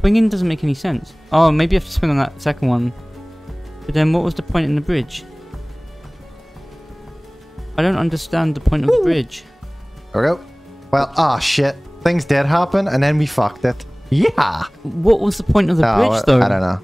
swinging doesn't make any sense. Oh, maybe I have to swing on that second one. But then what was the point in the bridge? I don't understand the point of the bridge. There we go. Well, ah, shit. Things did happen, and then we fucked it. Yeah. What was the point of the No, bridge, though? I don't know.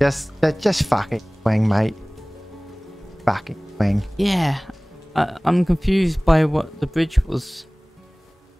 Just, uh, just fucking swing, mate. Fucking swing. Yeah. I, I'm confused by what the bridge was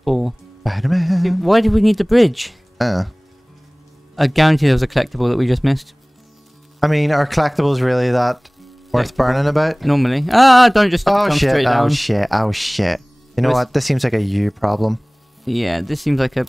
for. Spider-Man. Why did we need the bridge? Uh, I guarantee there was a collectible that we just missed. I mean, are collectibles really that worth Collectible. burning about? Normally. Ah, don't just Oh jump shit! straight Oh down. shit! Oh shit! You know Where's- what? This seems like a you problem. yeah, this seems like a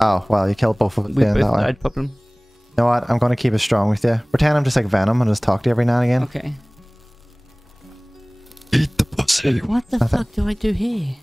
Oh well, you killed both of them we both that way. died problem. You know what? I'm gonna keep it strong with you. Pretend I'm just like Venom and just talk to you every now and again. Okay. Eat the pussy. What the Nothing. fuck do I do here?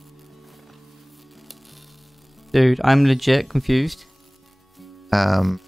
Dude, I'm legit confused. Um,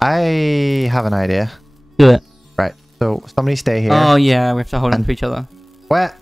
I have an idea. Do it. Right. So somebody stay here. Oh yeah, we have to hold on to each other. Where?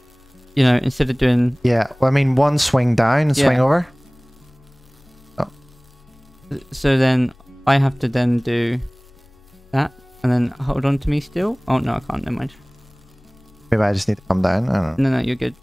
You know, instead of doing Yeah. Well, I mean, one swing down and swing Yeah. over. so then I have to then do that and then hold on to me still. Oh no, I can't. Never mind. Maybe I just need to come down. I don't know. No, no, you're good.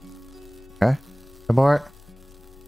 Okay. On.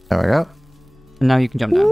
There we go. And now you can jump down.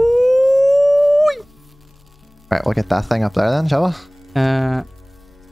Right, we'll get that thing up there then, shall we? Uh,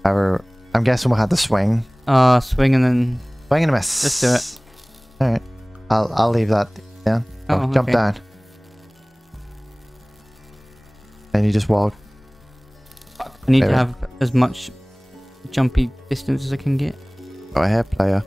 However, I'm guessing we'll have to swing. uh, swing and then. Swing and a miss. Let's do it. Alright. I'll I'll leave that down. Oh, Oh, jump okay. down. And you just walk. I need Maybe. to have as much jumpy distance as I can get. Go ahead, player.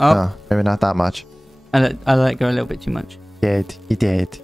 Oh, No, maybe not that much. I let I let go a little bit too much. Did he did?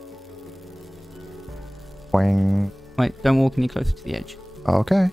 Swing. Wait, don't walk any closer to the edge. Oh, okay.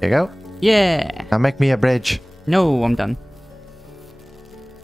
Here you go. Yeah. Now make me a bridge. No, I'm done.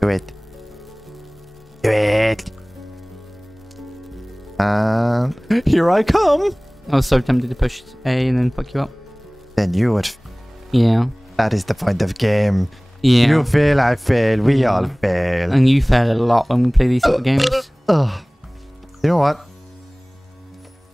Do it. Do it. And here I come. I was so tempted to push A and then fuck you up. Then you would. Yeah. That is the point of game. Yeah. You fail, I fail. We all Yeah. fail. And you fail a lot when we play these sort of games. Ugh. You know what?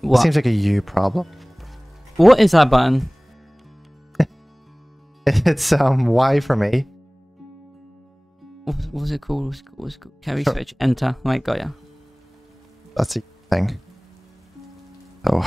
It What? seems like a you problem. What is that button? It's um Y for me. What was it called? What was it called? What was it called? Carry Sure. switch. Enter. Right, got ya. That's a thing. Oh,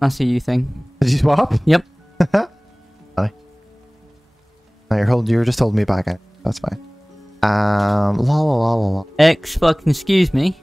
That's a you thing. did you swap? Yep. Funny. No, you're holding. You're just holding me back. in. That's fine. Um, la la la la la. X fucking excuse me.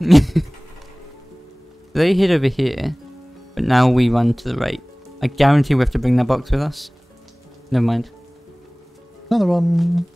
they hid over here, but now we run to the right. I guarantee we have to bring that box with us. Never mind. Another one.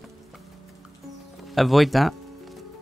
Avoid that.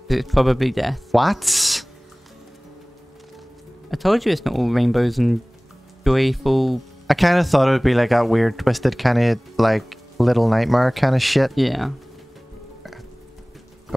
It's probably death. What? I told you it's not all rainbows and joyful. I kind of thought it would be like a weird, twisted kind of like little nightmare kind of shit. Yeah.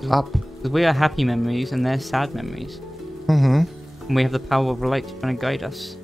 Up. Because we are happy memories and they're sad memories. Mm-hmm. And we have the power of light trying to guide us.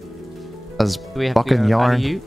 As we have Fucking to yarn. alley-oop?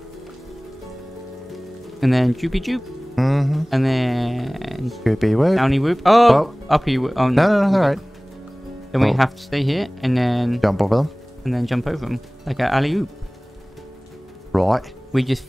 And then joopy joop. mm-hmm. And then Creepy whoop. downy whoop. Oh! Well, Uppy whoop. Oh no, no. no, no, all right. Then we Oh. have to stay here and then Jump over them. and then jump over them. Like a alley oop. Right. We just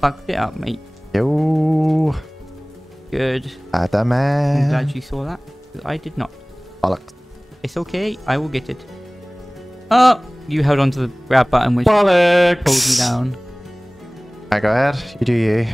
fucked it up, mate. Yo. Good. I'm glad you saw that. I did not. Bollocks. It's okay. I will get it. Oh, you held on to the grab button, which Bollocks. pulled me down. I right, go ahead. You do you.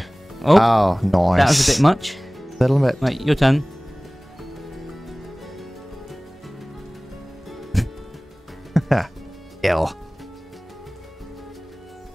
Oh, oh nice. That was a bit much. A little bit. Right, your turn. Ill.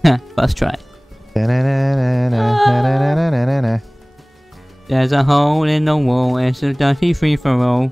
Let's try. There's a hole in the wall, it's a dirty free for all.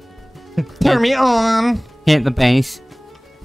Turn me on! Hit the base.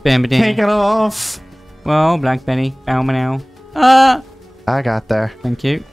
Bam ba Take it off. Well, Black Betty. Bow now. Ah! I got there. Thank you.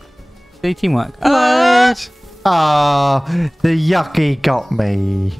See teamwork. Ah! What? Ah, the yucky got me.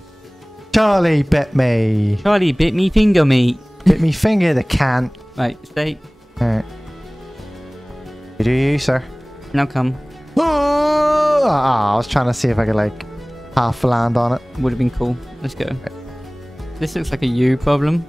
Charlie bit me. Charlie bit me finger me. Bit me finger, the can't. Right, stay. Alright. You do you, sir. Now come. Oh, I was trying to see if I could, like, half land on it. Would have been cool. Let's go. This looks like a you problem.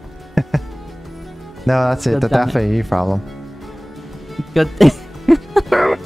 No, that's it. God The damn it. problem. God.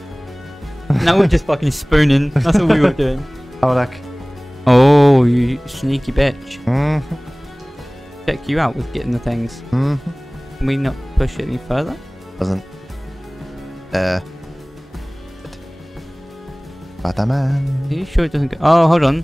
now we're just fucking spooning. That's what we were doing. Oh look. Oh, you sneaky bitch. Mm Check you out with getting the things. hmm Can we not push it any further? Doesn't. Uh. Batman. Are you sure it doesn't go? Oh, hold on.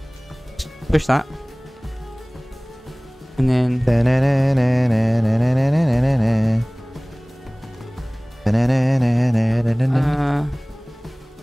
Push that. And then. Uh,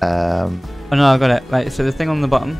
Um, oh no, I got it. Right, so the thing on the bottom,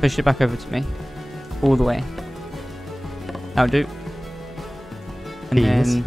push it back over to me. All the way. That'll do. And Please. then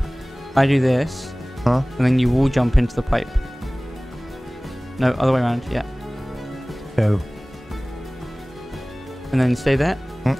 I do this, huh? and then you will jump into the pipe. No, other way around, yeah. Go. And then stay there.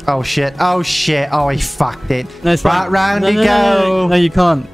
Oh shit! Oh shit! Oh, I fucked it. No, Right round no, you no, no, no, go. No, you can't.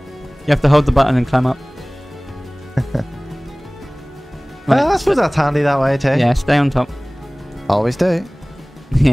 You have to hold the button and climb up. Uh, well, I suppose that's handy that way too. Yeah, stay on top. Always do.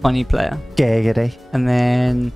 Funny player. Giggity. And then,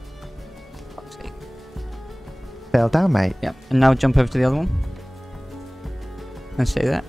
Fell down, mate. yeah. And now jump over to the other one. And stay there.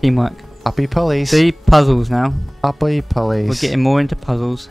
Teamwork. Uppy pulleys. See puzzles now. Uppy pulleys. We're getting more into puzzles.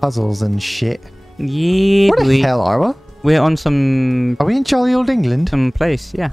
puzzles and shit. Yeah, Where the hell are we? we're on some Are we in jolly old England? some place. Yeah,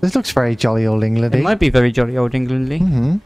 This looks very jolly old Englandy. it might be very jolly old Englandly. Mm-hmm.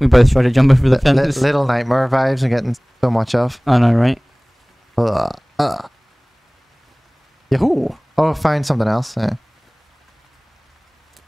We both try to jump over the Li- fence. little nightmare vibes I'm getting so much of. I know, right? Ugh. Ugh. Yahoo! Oh, find something else. Yeah.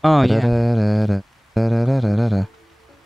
Oh yeah, Da, da, da,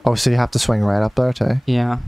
oh, so you have to swing right up there too? Yeah.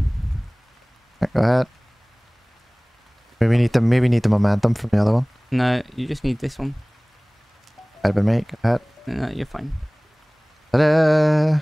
Right, go ahead. Maybe need the maybe need the momentum from the other one. No, you just need this one. I've been go ahead. No, you're fine. Ta-da!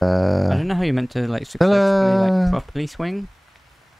Uh, I don't know how you meant to like successfully like properly swing.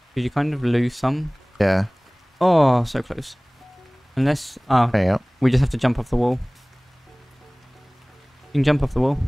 Because you kind of lose some. Yeah. Oh, so close. Unless uh, we just have to jump off the wall. You can jump off the wall.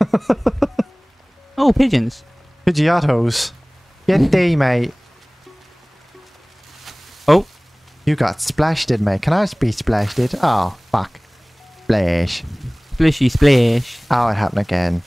oh, pigeons. Pidgeottos. Get day, mate. Oh. You got splashed, it, mate. Can I be splashed? It? Oh, fuck. Splash. Splishy splash. Oh, it happened again.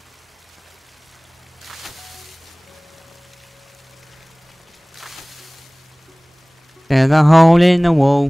There's a hole in the wall.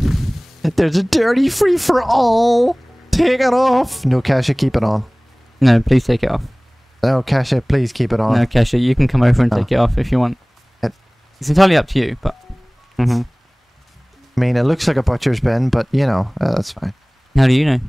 There's a dirty free for all. Take it off. No, Kesha, keep it on. No, please take it off. No, Kesha, please keep it on. No, Kesha, you can come over and Oh. take it off if you want. It- It's entirely up to you, but. hmm I mean, it looks like a butcher's bin, but you know, uh, that's fine. How do you know?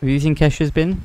Have you seen Kesha's bin?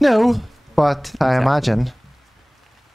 No, but I imagine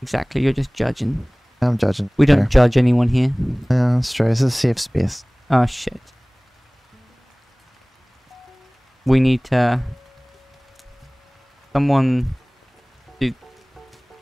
Exactly, you're just judging. I'm judging. We don't Fair. judge anyone here. Yeah, that's true. This is a safe space. Oh shit. We need to. Someone. Dude,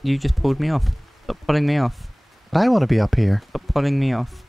you just pulled me off. Stop pulling me off. But I want to be up here. Stop pulling me off.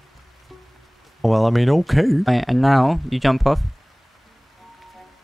Well, I mean, okay. Right, and now you jump off.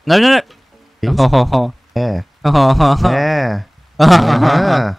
No, no, no. Yes. Oh, ho, ho. Yeah. Oh, ho, ho, ho. Yeah. Oh, uh-huh.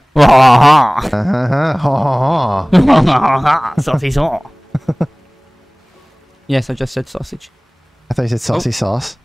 oh, uh-huh. oh, sausage yes, I just said sausage. I thought you said saucy sauce.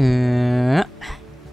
Uh,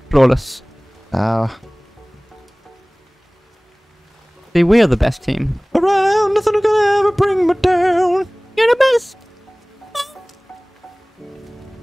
flawless. Oh. See, we are the best team. Around, nothing gonna ever bring me down. You're the best.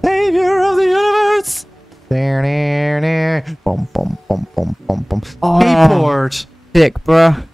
Savior of the universe. There, there, there. Boom, boom, boom, boom, boom, boom. Oh. Ah. Skateboard. Sick, bruh.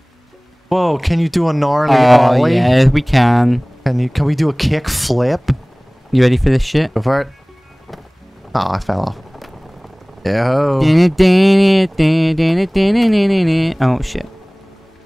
Whoa, can you do a gnarly ah, Oh, ollie? yeah, we can. Can you? Can we do a kick flip? You ready for this shit? Go for it. Oh, I fell off. Yo, Oh shit.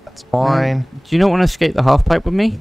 that's fine. Do you not want to skate the half pipe with me?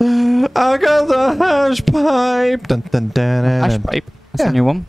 I got the hash pipe. Dun, dun, dun, Hash pipe. That's Yeah. a new one.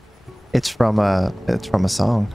It's from a. It's from a song.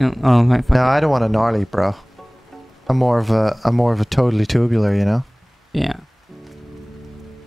Oh, oh right, fine. No, I don't want a gnarly, bro. I'm more of a. I'm more of a totally tubular, you know. Yeah.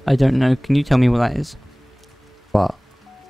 I don't know. Can you tell me what that is? But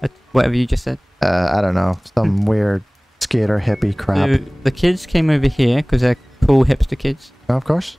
Uh, whatever you just said. Uh, I don't know. Some weird skater hippie crap. So the kids came over here because they're cool hipster kids. of course.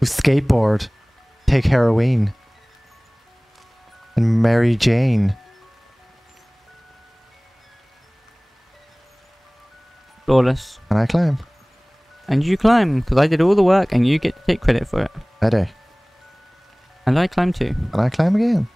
Who skateboard. take heroin. And Mary Jane. Flawless. And I climb. And you climb, because I did all the work and you get to take credit for it. I do. And I climb too. And I climb again.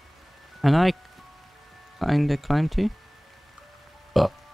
And I kinda climb too.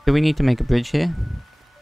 Do we need to make a bridge here?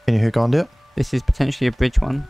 Can you hook onto it? This is potentially a bridge one.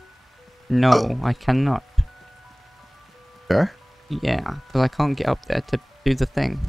No, oh. I cannot. Sure. Yeah, because I can't get up there to do the thing.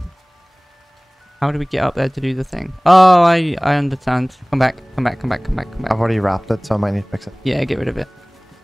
How do we get up there to do the thing? Oh, I I understand. Come back, come back, come back, come back, come back. I've already wrapped it, so I might need to fix it. Yeah, get rid of it.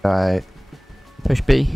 Right. Push B.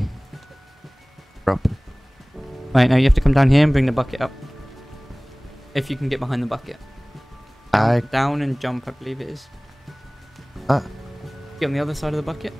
Rope. Right, now you have to come down here and bring the bucket up. If you can get behind the bucket. Down, I down and jump, I believe it is. Ah. Get on the other side of the bucket.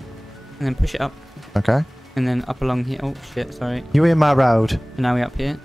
And then push it up. okay. And then up along here. Oh, shit, sorry. You in my road. And now we're up here.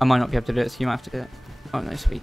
I might not be able to do it, so you might have to do it. Oh, no, sweet.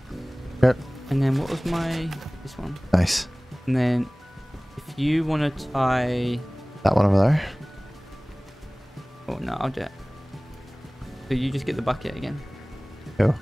Yep. And then what was my... This one. Nice. And then if you want to tie... That one over there. Oh, no, I'll do it. So you just get the bucket again. Cool.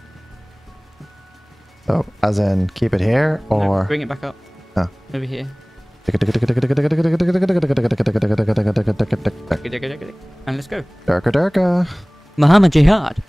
So, as in, keep it here, No, or... bring it back up. Oh. Over here. And let's go. Durka durka. Muhammad Jihad.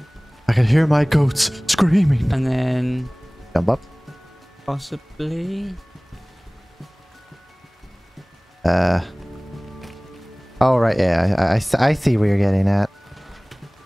I can hear my goats screaming. And then Jump up. possibly... Uh. Oh, right, yeah. I see where you're getting at.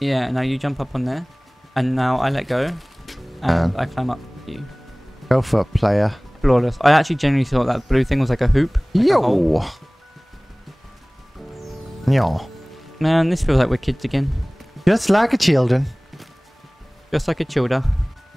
Yeah, now you jump up on there. And now I let go. And I climb up you. Go for it, player. Flawless. I actually genuinely thought that blue thing was like a hoop. Like a. Yo. Yo. Man, this feels like we're kids again. Just like a children. Just like a childer.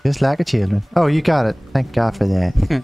Just like a children. Oh, you got it. Thank God for that.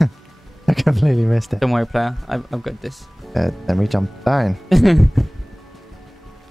I completely missed it. Don't worry, player. I've, I've got this. Uh, then we jump down.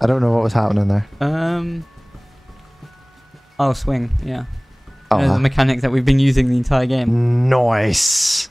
I don't know what was happening there. Um. I'll swing. Yeah. Oh, know, the mechanic that we've been using the entire game. Nice.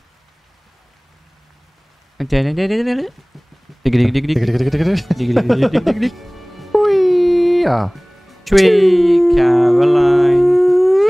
Tweak, Caroline.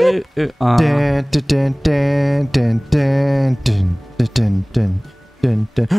Ooh, ooh, dun, dun, dun,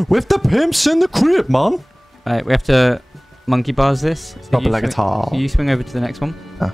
With the pimps in the crib, man. Alright, we have to monkey bars this. So Drop it like a tall. So you swing over to the next one. Uh,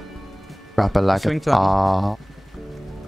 wrap it like swing a tall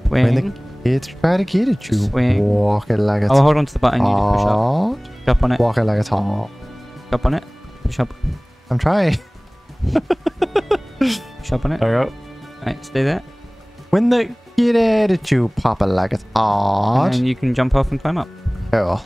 that one. ah. When the Swing. kids try to get at you, Swing. walk it like a Oh, hold on to the button. You need to push up. ah. Push up on it. Walk it like a tall. Push up on it. Push up. I'm trying. Push up on it. There you go. Right, stay there. When the get at you, pop it like it's And you can jump off and climb up. Cool.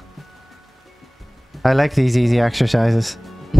I like these easy exercises.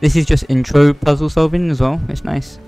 this is just intro puzzle solving as well. It's nice.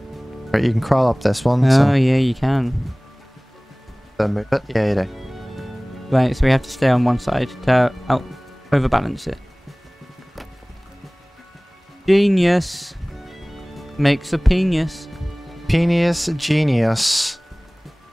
Right, you can crawl up this one. Oh, so yeah, you can. then move it. Yeah, you do. Right, so we have to stay on one side to out overbalance it. Genius makes a penis. Penis genius.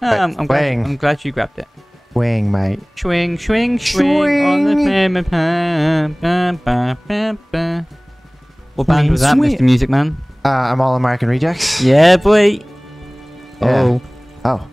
Ah, right, I'm, I'm, glad. I'm glad you grabbed it. Wing, mate. Swing, swing, swing, Swing. What band Swing, was that, swing. Mr. Music Man? Uh, I'm all American rejects. Yeah, boy. Yeah. Oh, Oh.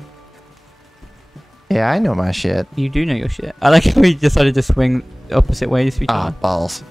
Yeah, I know my shit. you do know your shit. I like how we decided to swing opposite ways each Ah, other. balls.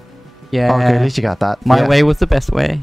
Yeah. Okay, at least you got that. My yeah. way was the best way.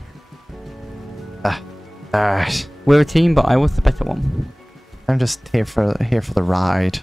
Ah. Alright. We're a team, but I was the better one. I'm just here for here for the ride.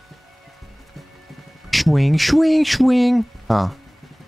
Swing, swing, swing. Oh,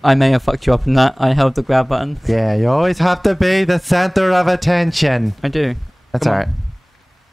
I may have fucked you up in that. I held the grab button. yeah. You always have to be the center of attention. I do. That's Come on. alright.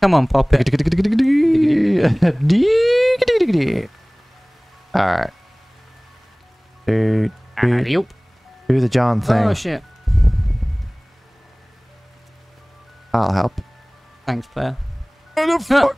Come on, pop it. Alright. Do, do, ah, Alley-oop. do the John thing. Oh shit. I'll help. Thanks, player. Oh,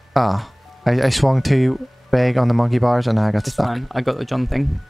I, I swung too big on the monkey bars and I got It's stuck. fine. I got the John thing.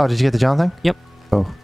Oh, did you get the John thing? Yep. Oh.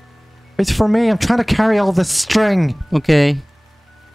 It's for me. I'm trying to carry all the string. Okay.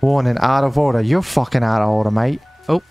And out of order. You're fucking out of order, mate. Oh.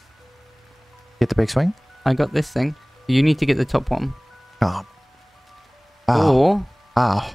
Get the big swing. I got this thing. You need to get the top one. Oh. Ow. Or, Ow.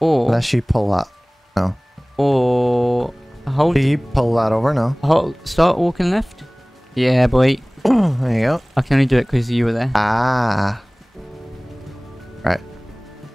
or, Unless you pull that. No. or, Hold, Do you pull that over? No. hold, start walking left. Yeah, boy. there you go. I can only do it because you were there. Ah.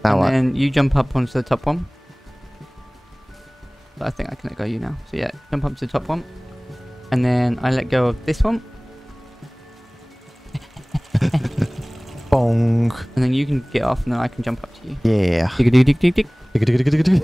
Now and then you jump up onto the top one. But I think I can let go of you now. So yeah, jump up to the top one. And then I let go of this one. Bong. And then you can get off and then I can jump up to you. Yeah. Dig dig dig dig dig.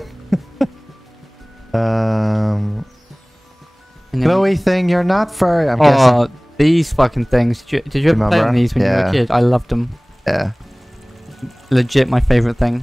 um. And then we- Glowy thing, you're not furry. I'm guessing. Oh, these fucking things. Did you, did you ever play on these when you were a kid? I loved them. Yeah. Legit my favourite thing.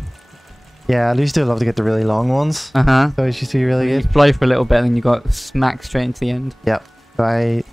Yeah, I used to love to get the really long ones. Uh huh. Those used to be really You good. fly for a little bit and you got smacked straight into the end. So I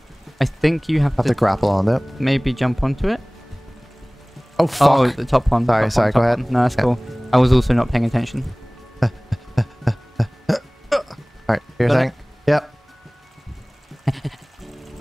I think you have, have to, to grapple on it. maybe jump onto it. Oh fuck! Oh, the top one. Sorry, top sorry, one, go ahead. one. No, that's Yeah. cool. I was also not paying attention. Alright, your Got thing. Yep.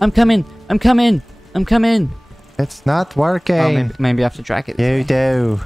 I'm coming. I'm coming. I'm coming. It's not Oh, working. maybe, maybe I have to drag it. You do.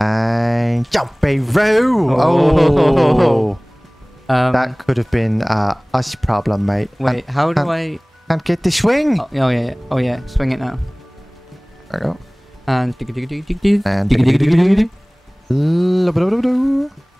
And jump a row. Oh. oh. Um, that could have been uh, us problem, mate. Wait, I'm, how do I'm, I... Can't get the swing. Oh, oh, yeah. Oh, yeah. Swing it now. There we go. And... And...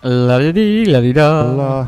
La-di-da-di-da.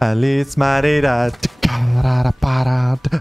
Alice Marida.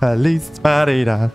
Alice Marida.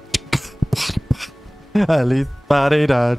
Alice Marida.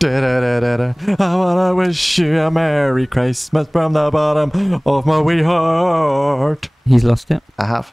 Ka-ra-da-ba-da. Alice Marida. Alice Marida. Da-da-da-da-da. I wanna wish you a Merry Christmas from the bottom of my wee heart. He's lost it. I have.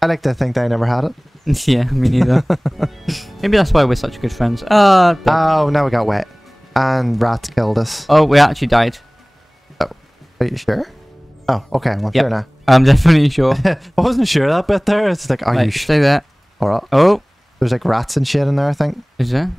I like to think that I never had it. yeah, me neither. maybe that's why we're such good friends. Ah, Dead. Oh, now we got wet. And rats killed us. oh, we actually died. Oh, are you sure? Oh, okay. Well, Yep. sure now. I'm definitely sure. I wasn't sure that bit there. It's like, are Wait, you sure? stay there. Alright. Oh, There's like rats and shit in there, I think. is there?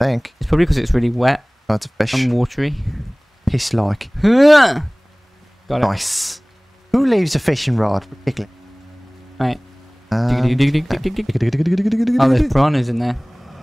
I think. It's probably because it's really wet Oh, it's a fish. and watery. Piss like. Got it. Nice. Who leaves a fishing rod? Particularly. Right. Um. Oh, there's piranhas in there.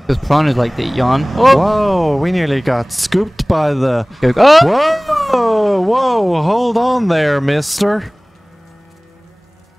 Because piranhas like to eat yarn. Oh, Whoa, we nearly got scooped by the. go. Oh! Whoa, whoa, hold on there, mister.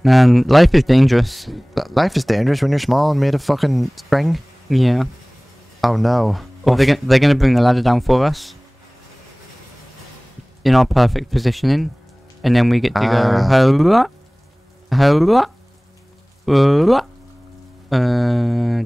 Man, life is dangerous. Life is dangerous when you're small and made of fucking string. Yeah. Oh no. Well, they're, they're going to bring the ladder down for us. In our perfect positioning. And then we get to ah. go... Hello? Hello? Uh.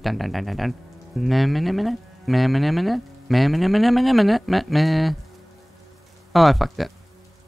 Oh, I fucked it.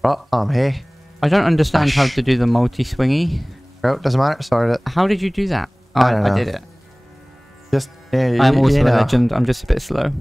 Well, I'm here. I don't understand Ash. how to do the multi-swingy. Oh, doesn't matter. Sorry. How did you do that? Oh, I, I, I did it. Just yeah, I'm also you a legend. I'm just a bit slow.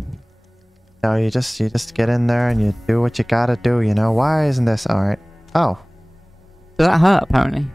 No, you just you just get in there and you do what you gotta do. You know why isn't this all right? Oh, Does that hurt? Apparently.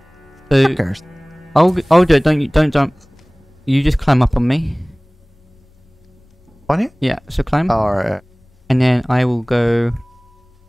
So cares? I'll I'll do it. Don't you don't jump. You just climb up on me. On you? Yeah. So climb, All right. and then I will go.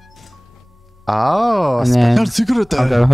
Oh, And special secret. Go.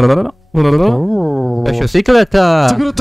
Oh. Special secret. Secret.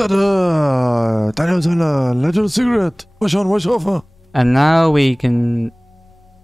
Daniel's in a legend secret. Wash on, wash off. And now we can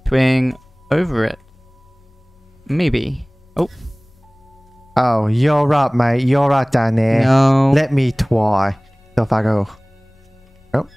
swing over it. Maybe. Oh, Oh, you're right, mate. You're right down there. No. Let me try. So if I go, Oh.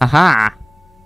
Aha.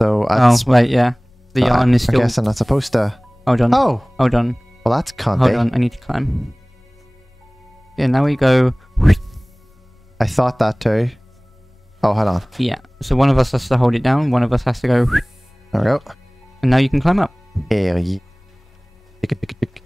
so Oh wait, yeah. The yarn is still. Still. guessing I'm not supposed to. Hold on. Oh, Hold on. Well, that's Hold cunty. on. I need to climb. Yeah. Now we go. I thought that too. Oh, hold on. Yeah. So one of us has to hold it down. One of us has to go. There we go. And now you can climb up. Tick, tick, tick.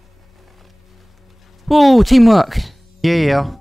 Whoa! Teamwork. Yeah, yeah.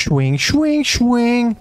Swing, swing, swing.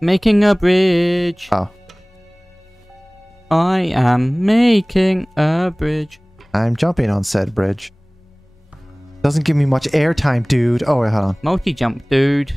Making a bridge. Oh. I am making a bridge. I'm jumping on said bridge. Doesn't give me much airtime, dude. Oh, wait, hold on. Multi jump, dude.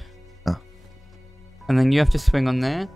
Oh. And then you have to swing on there,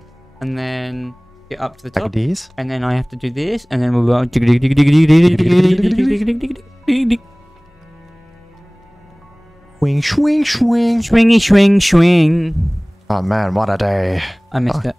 and then get up to the Like top, these. and then I have to do this, and then we'll go. Swing, swing, swing. Swingy, swing, swing. Oh man, what a day. I missed Oh. it.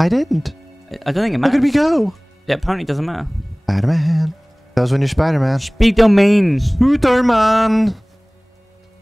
I didn't. I- I don't think it Look at matters. me go. Yeah, apparently it doesn't matter. Spider-Man. Does when you're Spider-Man. Spider-Man. Spider-Man.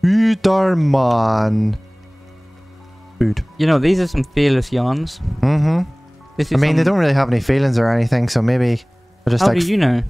Spider-Man. Food. You know, these are some fearless yarns. Mm-hmm. This is I mean, they don't really have any feelings or anything, so maybe they're just How like do you know?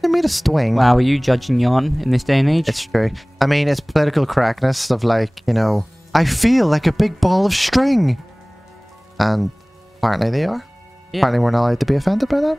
they made a swing. Wow, are you judging yarn in this day and age? It's true. I mean, it's political correctness of like, you know, I feel like a big ball of string. And apparently they are. Yeah. Apparently we're not allowed to be offended by that.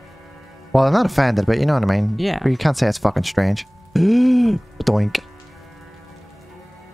Well, I'm not offended, but you know what I mean. Yeah. You can't say it's fucking strange. Doink.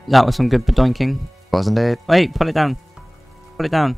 That was some good bedoinking. Wasn't it? Wait, put it down. Put it down.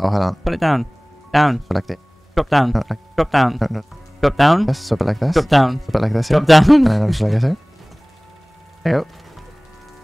Oh, hold on. Put it down. Down. Like the, Drop down. no, like, Drop down. no, no, Drop down. this, so a bit like this. Drop down. So a bit like this here. Drop down. And then I'm just like this here. There you go.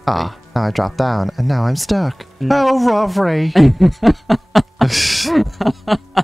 Ah, now I drop down, and now I'm stuck. No. Oh, robbery!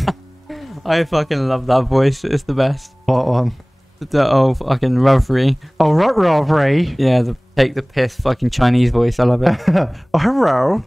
I fucking love that voice. It's the best. what one? The oh fucking reverie. Oh, ro- robbery! Yeah, the take the piss fucking Chinese voice. I love it. oh, hello!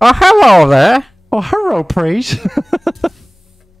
oh hello there. Oh, hello, priest!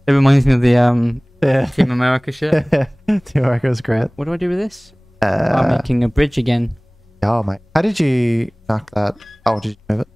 It reminds me of the um yeah. Team America shit. Teamwork was great. What do I do with this? I'm Uh, making a bridge again. oh my. How did you knock that? Oh, did you move it?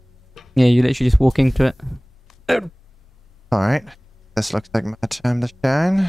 Yeah, you literally just walk into it. Alright. This looks like my time to shine.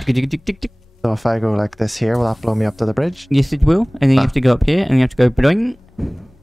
So if I go like this here, will that blow me up to the bridge? Yes, it will. And then you Ah. have to go up here, and you have to go boing.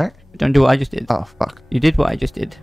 Alright. Don't do what I just did. Oh, fuck. You did what I just did.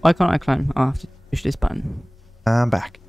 Why can't I climb? Oh, I have to push this button. I'm back.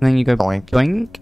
And then you go Boink. boink.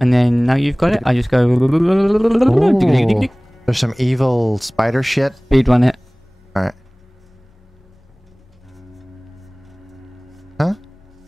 And then now you've got it. I just go Ooh. There's some evil spider shit. speed run it.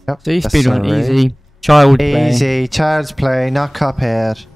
Yep. So you that's speed run alright. easy. Child play. Easy. Child's play, not Cuphead.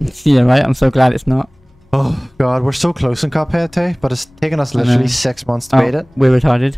yeah, right. I'm so glad it's not. Oh, God. We're so close in Cuphead, too. But it's taken us literally six months to Oh, beat it. we're retarded.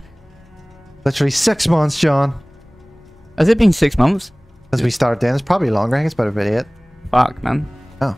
Literally six months, John. Has it been six months? As we started then, It's probably longer. I think it's about about eight. Fuck, man. Oh.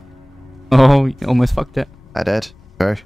Oh, you almost fucked it. I did. True.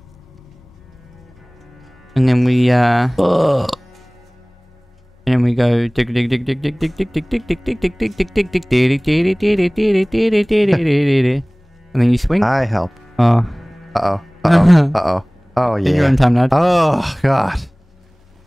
And then we uh and then we go dig dig dig dig dig dig dig dig dig dig dig dig dig dig dig dig dig dig and then you swing. I help. Oh, Uh-oh. Uh-oh. Uh-oh. Oh, in your yeah. own time, lad. Oh, God.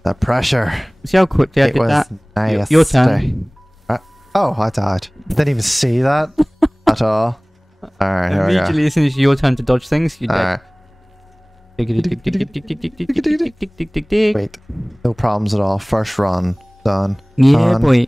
The pressure. See how quickly I it did was that. Nice. Your turn. Oh, I died. Didn't even see that at all. Alright, here we go. Immediately, as soon as your turn to dodge things, you dig. Wait. No problems at all. First run. Done. Yeah, Done. boy.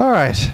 Alright.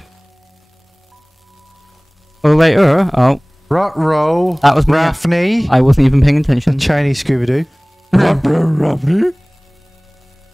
Oh wait, uh, oh, Rut row. that was. Raffney. I wasn't even paying attention. Chinese Scooby Doo. Raffney.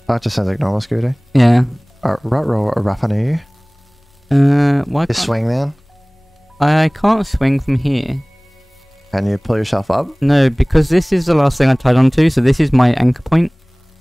That just sounds like normal Scooby Doo. Yeah. Or Rut row Raffney. Uh, why can't swing then. I can't swing from here? Can you pull yourself up. No, because this is the last thing I tied onto, so this is my anchor point.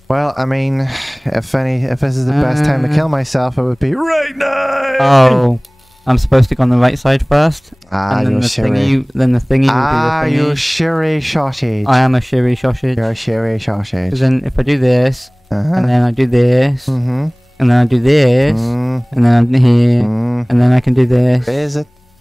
Well, I mean, if any, if this is the best time to Uh. kill myself, it would be right now. Oh, I'm supposed to go on the right side first, ah, and then you the thingy, then the thingy Ah, will you be the thingy. sherry sausage. I am a shiri sausage. You're a sherry Because then if I do this, Uh-huh. and then I do this, Mm-hmm. and then I do this, Mm, and then I'm here, mm. and then I can do this, Is it?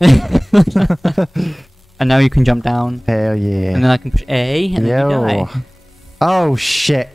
and now you can jump down, Hell yeah. and then I can push A, and then you die. Oh shit.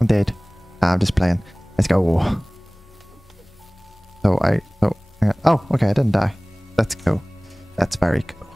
I'm dead. I'm just playing. Let's go. So I. So. I- Oh, okay. I didn't die. That's cool. That's very cool.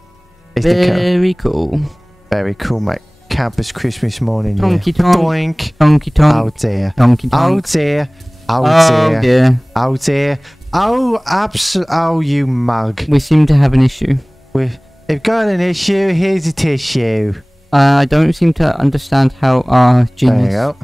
It's the cool. Very cool. Very cool, mate. Campus Christmas morning. Donkey yeah. tonk. Doink. Donkey tonk. Out there. Donkey tonk. Out there. Out Oh there. dear. Out there. Oh, absolutely. Oh, you mug. We seem to have an issue. We've, got an issue. Here's a tissue. Uh, I don't seem to understand how our genius. There you go.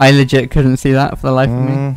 I legit couldn't see that for the life of me. Mm,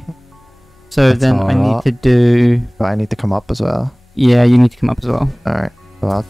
So That's then I need to do. but I need to come up as well. Yeah, you need to come up as well. Alright. So I'll.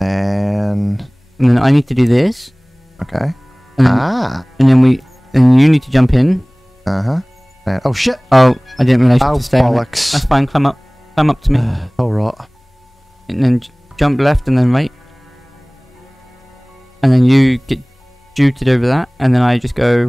And. And then I need to do this. Okay. And then, Ah. and then we. And you need to jump in. Uh huh. And, oh shit. Oh, I didn't realize you Oh had to stay on it. That's fine. Climb up. Climb up to me. Oh right. and then j- jump left and then right. And then you get juted over that. And then I just go.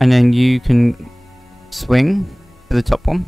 And then you can swing to the top one.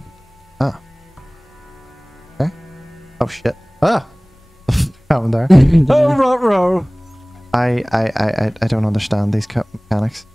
Ah. Okay. Oh shit. Ah! Happened there. oh, row, row. I, I, I, I, I don't understand these mechanics.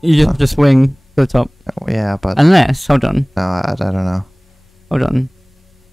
You just have to swing to the top. Oh, yeah, but Unless, hold on, no, I, I don't know. hold on,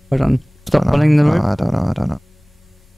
hold on. Stop pulling the no, rope. I don't know. I don't know.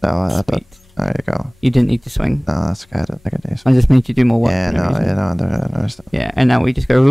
No, I, I don't. There you go. You didn't need to swing. No, that's okay. I don't think I do. I just made you do more work. Yeah, no, reason. yeah, no, I don't, I don't understand. Yeah, and now we just go.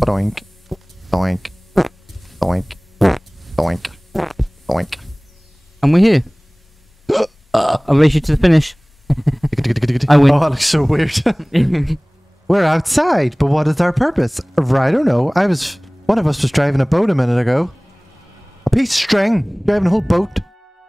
Doink, doink, doink, doink, doink. And we're here. I'll race you to the finish. I win. Oh, that looks so weird. We're outside, but what is our purpose? I don't know. I was. One of us was driving a boat a minute ago. A piece of string. Driving a whole boat.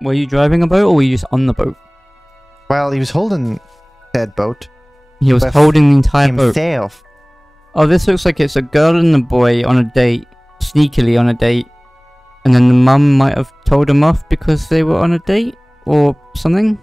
Were you driving a boat or were you just on the boat? Well, he was holding said boat He was holding the entire boat. himself. Oh, this looks like it's a girl and a boy on a date, sneakily on a date, and then the mum might have told them off because they were on a date or something.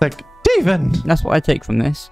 Like, Steven! That's what I take from this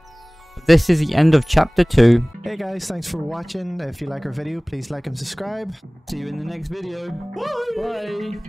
this is the end of chapter 2. Hey guys, thanks for watching. If you like our video, please like and subscribe. See you in the next video. Bye.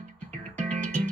Bye.